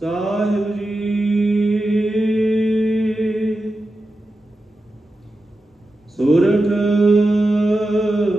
ਸਾਹਿਬ ਜੀ। ਸੂਰਠ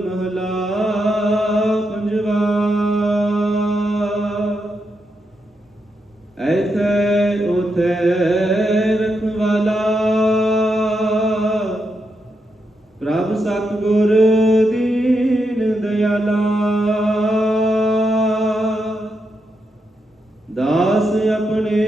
ਮਹਲਾ ਪੰਜਵਾ। ਐਥੇ ਉਥੇ ਰਖਵਾਲਾ ਪ੍ਰਭ ਸਤਿਗੁਰ ਦੀ ਦਇਆਲਾ। ਦਾਸ ਆਪਣੇ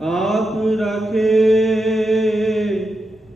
ਆਪ ਰਾਖੇ।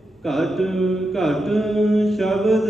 ਘਟ ਘਟ ਸ਼ਬਦ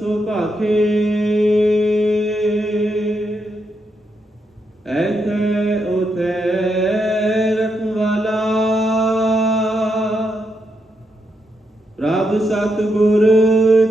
ਸੁਭਾਖੇ ਐਥੇ ਉਥੇ ਰਖਵਾਲਾ। ਪ੍ਰਭ ਸਤਿਗੁਰ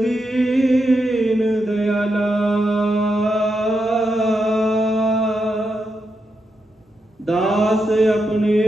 ਦੀ ਦਾਸ ਆਪਣੇ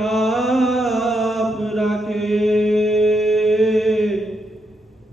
ਆਪ ਰਾਖੇ।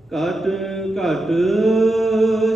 ਘਟ ਘਟ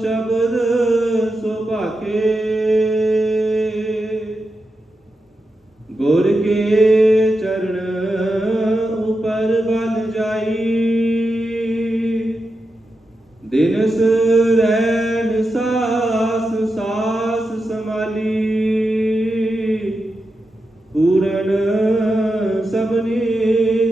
ਸ਼ਬਦ ਸੁਭਾਖੇ ਗੁਰ ਕੇ ਚਰਨ ਉਪਰ ਬਲ ਜਾਈ। ਦਿਨਸ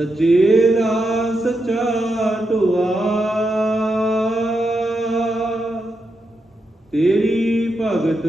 ਸੱਚੇ ਦਾ ਸੱਚਾ ਢੋਆ। ਤੇਰੀ ਭਗਤ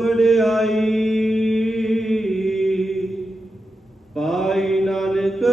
ਵਡਿਆਈ ਪਾਈ ਨਾਨਕ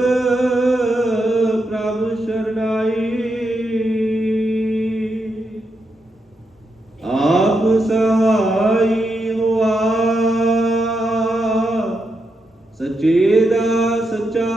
ਸੱਚੇ ਦਾ ਸੱਚਾ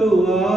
ਢੁਆ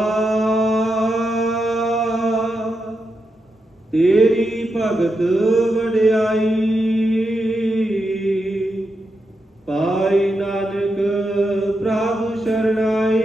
ਤੇਰੀ ਭਗਤ ਵਡਿਆਈ ਪਾਈ ਨਾਨਕ ਪ੍ਰਭ ਸ਼ਰਣਾਈ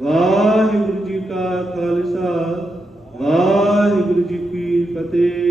ਵਾਹਿਗੁਰੂ ਜੀ ਕਾ ਖਾਲਸਾ, ਵਾਹਿਗੁਰੂ ਜੀ ਕੀ ਫਤਿਹ।